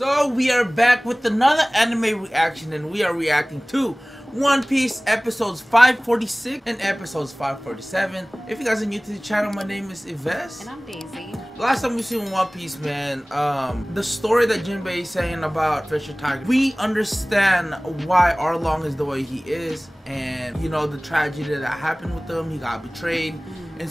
So we are back with another anime reaction and we are reacting to One Piece episodes 546 and episodes 547. If you guys are new to the channel, my name is Yves. And I'm Deisi. Last time we seen One Piece, man, um, the story that Jinbei is saying about Fisher Tiger, we understand why Arlong is the way he is, and you know the tragedy that happened with him. He got betrayed, and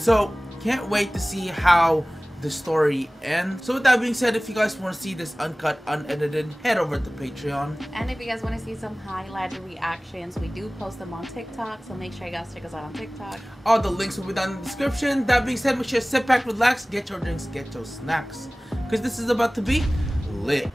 so can't wait to see how the story ends. So with that being said, if you guys want to see this uncut, unedited, head over to Patreon. And if you guys want to see some highlighted reactions, we do post them on TikTok, so make sure you guys check us out on TikTok. All the links will be down in the description. That being said, make sure to sit back, relax, get your drinks, get your snacks. Because this is about to be lit.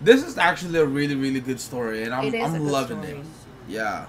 This is actually a really, really good story, and I'm, It is a I'm loving story. it. Yeah.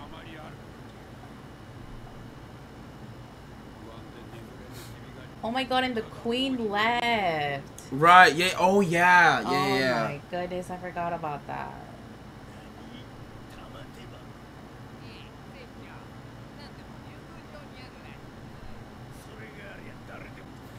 Oh my god, and the queen left. Right, yeah, oh yeah, yeah, oh yeah. my goodness, I forgot about that.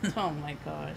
Oh my gosh.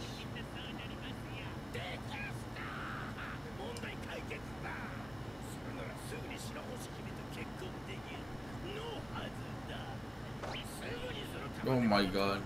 Oh my god.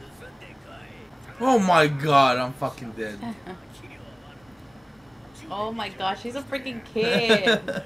Oh my god, I'm fucking dead. Oh my gosh, she's a freaking kid.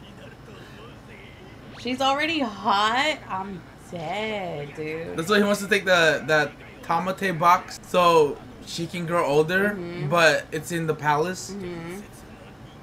she's already hot. I'm dead, dude. That's why he wants to take the that Tamate box so she can grow older, Mhm. but it's in the palace. Mhm.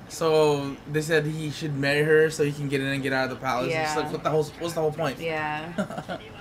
So they said he should marry her so he can get in and get out of the palace. It's Yeah. like what the whole what's the whole point? Yeah.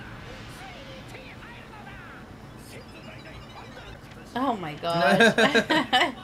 Oh my gosh.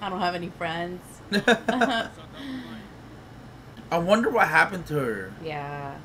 I don't have any friends. I wonder what happened to her. yeah.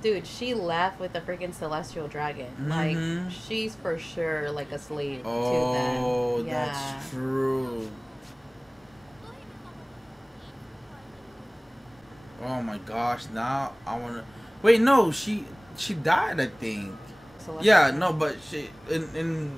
Dude, she left with the freaking celestial dragon. Mhm. Like, she's for sure like a slave Oh, to them. Yeah. that's true. Oh my gosh! Now I wanna. Wait, no, she she died. I think. Celestial Yeah, no, but she in in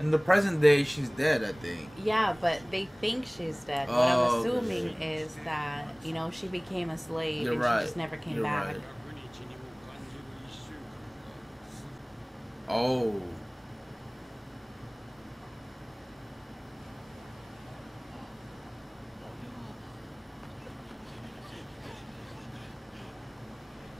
in the present day she's dead. I think. Yeah, but they think she's dead. What Oh, I'm okay. assuming is that, you know, she became a slave You're and right. she just never came You're back. right. Oh.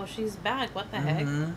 Oh, she's back. What the heck? Mhm.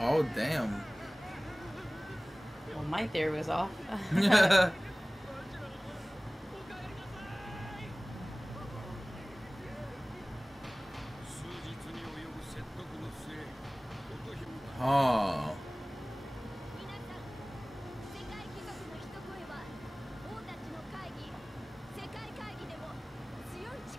Oh damn. Well, my theory was off.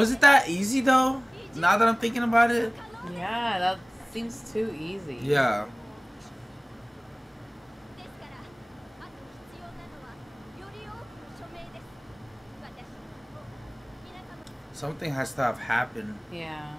Was it that easy though? Now that I'm thinking about it. Yeah, that seems too easy. Yeah. Something has to have happened. Yeah.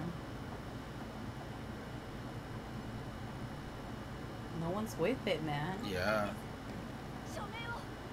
No one's with it, man. Yeah.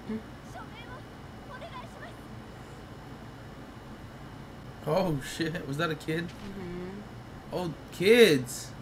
Oh shit. Was that a kid? hmm Oh, kids.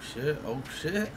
Shit. Oh shit.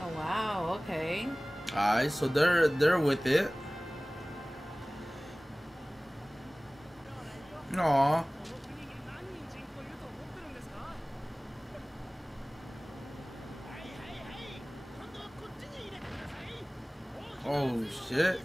Oh, wow. Okay. Alright, so they're they're with it. Aw. Oh shit.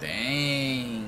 Dang.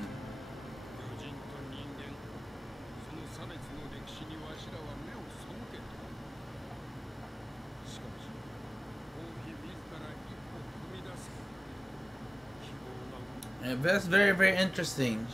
That's very, very interesting.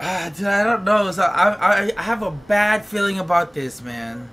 Ah, dude, I don't know. So I, I, I have a bad feeling about this, man.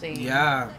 scene. Yeah.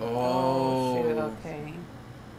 Oh. oh shoot, okay.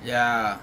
Yeah.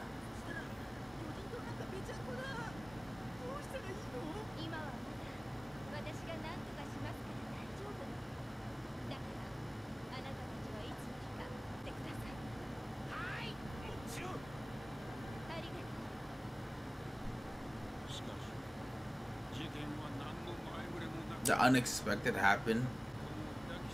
unexpected happen.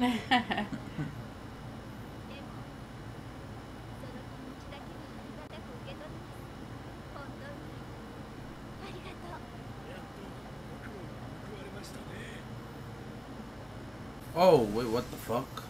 oh, wait, what the fuck?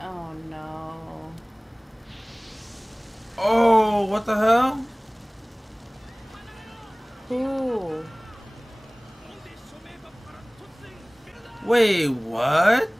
Oh no. Oh, what the hell? cool. Wait, what?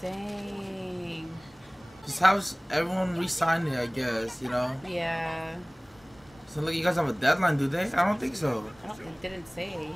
Dang. Just have everyone resign it, I guess, you know? Yeah. So look, you guys have a deadline, do they? I don't think so. I don't, it didn't say.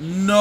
No.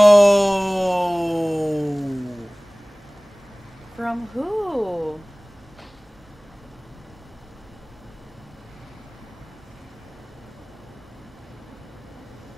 From who?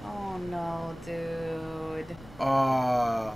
Oh no, dude. Uh,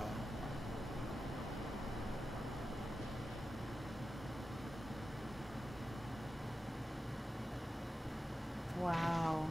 Wow.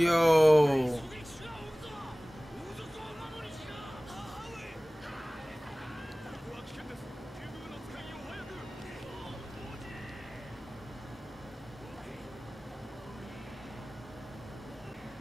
Yo.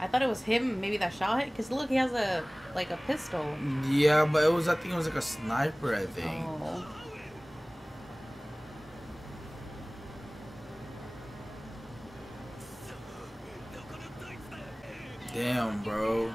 I thought it was him, maybe that shot it. Cause look, he has a like a pistol. Yeah, but it was, I think it was like a sniper, I think. Oh. Damn, bro.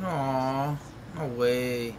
No, no way.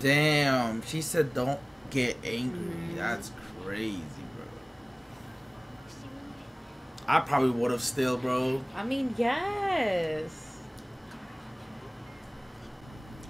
Damn, she said don't get angry. That's crazy, bro. I probably would have still, bro. I mean, yes.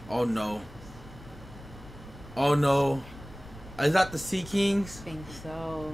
Oh no. Oh no. Is that the Sea Kings? I think so.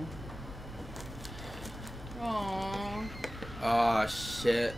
Aww. Oh shit.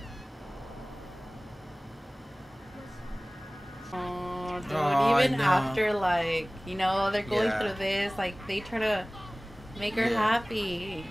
Oh, dude. Oh, Even know. after, like, you know, they're going Yeah. through this, like, they try to make her Yeah. happy.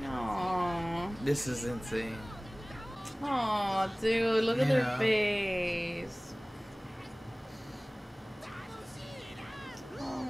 No. This is insane. Aw, dude, look at Yeah. their face. Aw.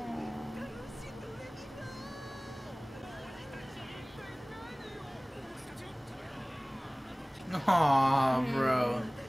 Aw, bro. Hmm.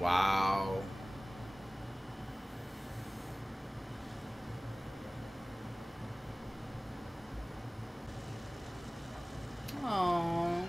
Wow. Oh.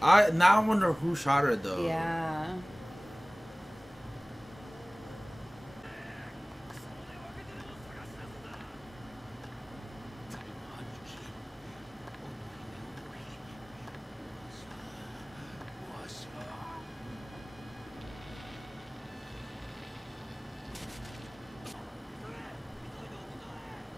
I now I wonder who shot her though. Yeah.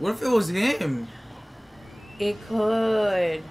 What if it was him? It could.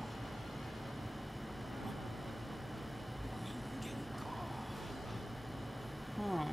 Huh.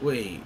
Wait.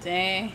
Dang.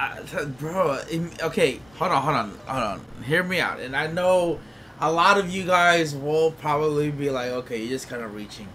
I, bro, okay, hold on, hold on, hold on. Hear me out. And I know a lot of you guys will probably be like, okay, you're just kind of reaching.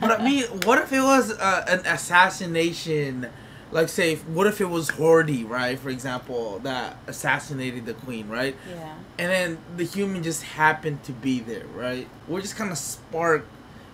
But I mean, what if it was uh, an assassination? Like, say, what if it was Hordy, right? For example, that assassinated the queen, right? Yeah. And then the human just happened to be there, right? We're just kind of spark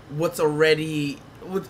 what's already.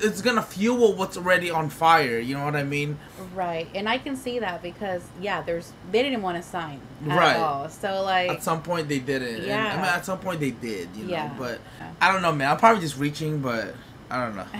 It's gonna fuel what's already on fire. You know what I mean? Right. And I can see that because yeah, there's they didn't want to sign at Right. all. So like At some point they didn't. And, I mean, at some point they did. You know, Yeah. but Yeah. I don't know, man. I'm probably just reaching, but I don't know.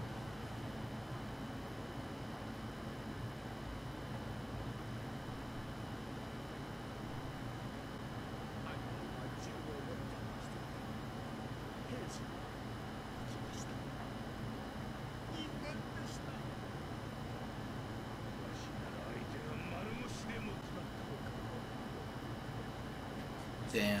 Damn.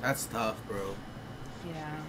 That's tough, bro. Yeah.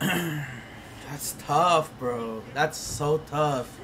That's tough, bro. That's so tough.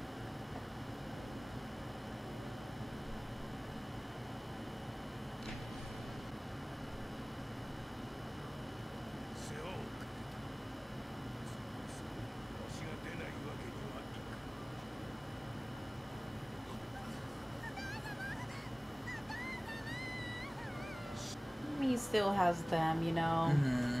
them, you know. Mm-hmm.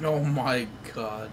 oh my god.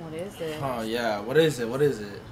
What is it? Oh yeah, what is it? What is it?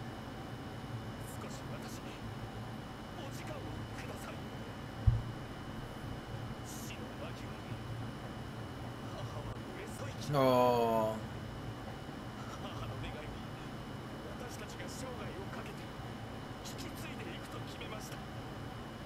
Oh.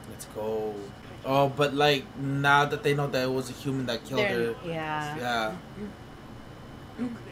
Let's go. Oh, but like now that they know that it was a human that killed They're, her. Yeah. Yeah. Mm-hmm.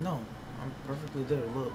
No, I'm perfectly there, look.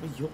But yo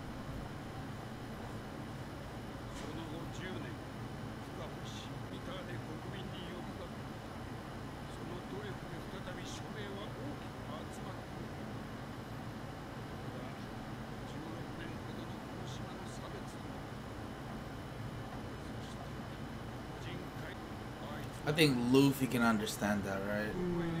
Luffy can understand that, right? Mm.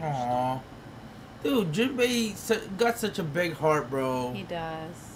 Aww. Dude, Jinbei got such a big heart, bro. He does.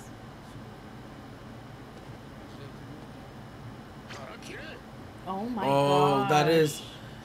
Oh my god. Oh, gosh. that is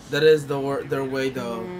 that is the their way though. Mm.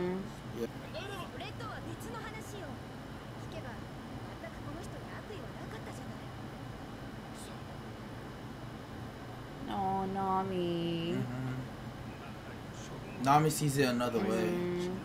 Tommy sees it another way. Mm.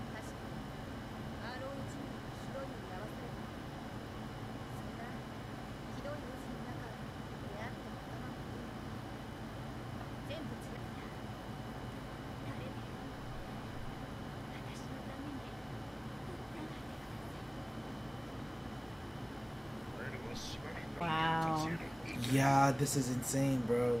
Yeah, this is insane, bro.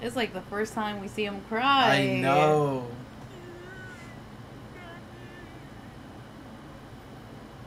It's like the first time we see him cry. I know.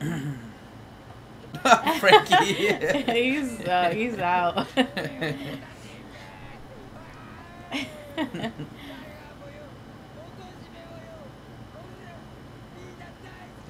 Franky. he's uh, he's out.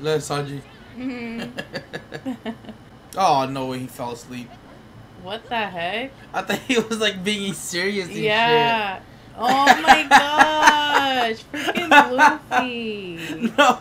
Let Sanji. Mm-hmm. oh no, he fell asleep. What the heck? I thought he was like being serious. yeah. Shit. Oh my gosh! Freaking Luffy. No,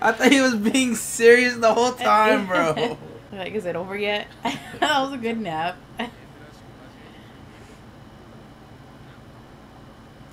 I thought he was being serious the whole time, bro. like, is it over yet? that was a good nap.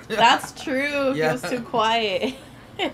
That's true. Yeah. He was too quiet.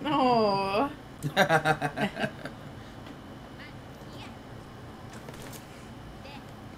no.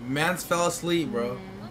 Mans fell asleep, bro. Mm.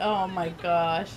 Oh my gosh.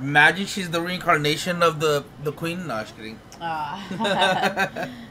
Imagine she's the reincarnation of the the queen. No, just kidding. Ah.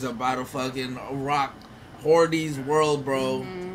records about a fucking rock Hordy's world, bro. Mm-hmm.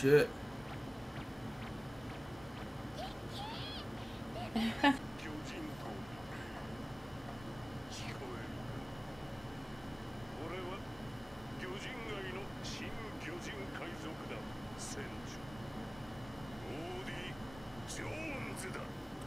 shit.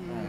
Oh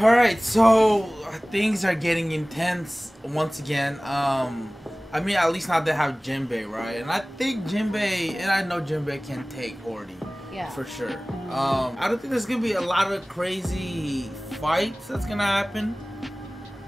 Alright, so uh, things are getting intense once again. Um, I mean at least not they have Jinbei, right? And I think Jinbei and I know Jinbei can take Hordy. Yeah. For sure. Um I don't think there's gonna be a lot of crazy fights that's gonna happen.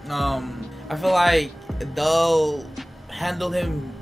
Um I feel like they'll handle him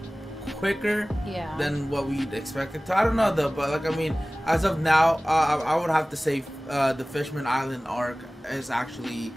quicker Yeah. than what we'd expected to. I don't know though, but like I mean, as of now, uh, I I would have to say uh, the Fishman Island arc has actually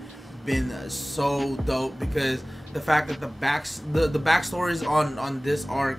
been so dope because the fact that the backs the the backstories on on this arc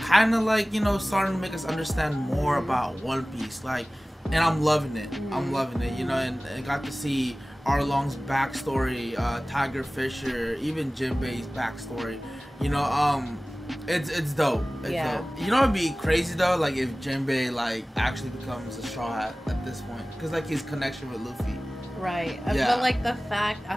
kind of like you know starting to make us understand more about One Piece, like, and I'm loving it. I'm Mhm. loving it, you know, and I got to see. Arlong's backstory, uh, Tiger Fisher, even Jinbei's backstory. You know, um, it's it's dope. It's Yeah. dope. You know it'd be crazy though? Like if Jinbei like actually becomes a straw hat at this point, because like his connection with Luffy, Right. Uh, Yeah. But like the fact, I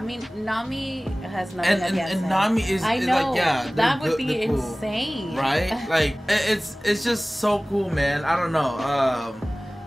mean, Nami has nothing and and, and. Nami is, I know. like yeah, that would good- be cool, insane. right? Like it's it's just so cool, man. I don't know. Um,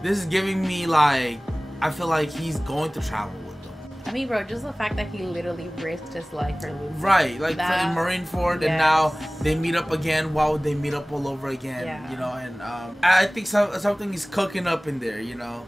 this is giving me like I feel like he's going to travel with them. I mean, bro, just the fact that he literally risked his life for Luffy. Right, like That- in Marineford, and now they meet up again. Why would they meet up all over again? Yeah. You know, and um, I think some, something is cooking up in there. You know,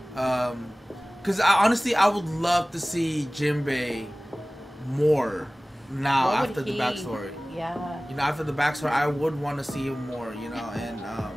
because I, honestly, I would love to see Jinbei more now What after the he- backstory. Yeah. You know, after the backstory, I would want to see him more. You know, and um,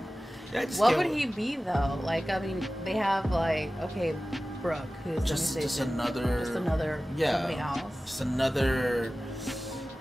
yeah, What would he be though? Like, I mean, they have like, okay, Brook, who's Just, just another, just another yeah. somebody else. just another,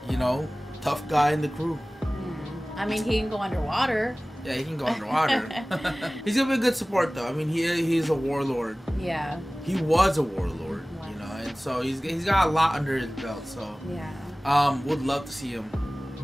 you know, tough guy in the crew. Hmm. I mean, he can go underwater. Yeah, he can go underwater. he's gonna be a good support though. I mean, he he's a warlord. Yeah. He was a warlord, you know, and so he's he's got a lot under his belt. So Yeah. um, would love to see him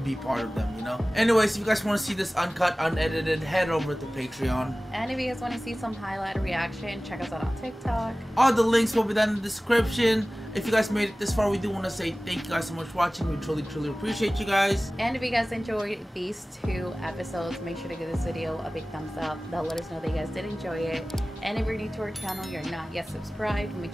be part of them, you know. Anyways, if you guys want to see this uncut, unedited, head over to Patreon. And if you guys want to see some highlight reaction, check us out on TikTok. All the links will be down in the description. If you guys made it this far, we do want to say thank you guys so much for watching. We truly, truly appreciate you guys. And if you guys enjoyed these two episodes, make sure to give this video a big thumbs up. That'll let us know that you guys did enjoy it. And if you're new to our channel, you're not yet subscribed, make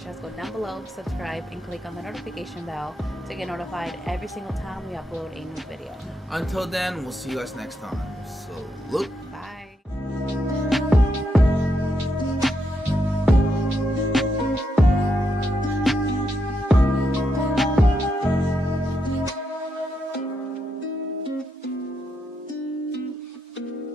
sure to go down below, subscribe, and click on the notification bell to get notified every single time we upload a new video. Until then, we'll see you guys next time. Salute.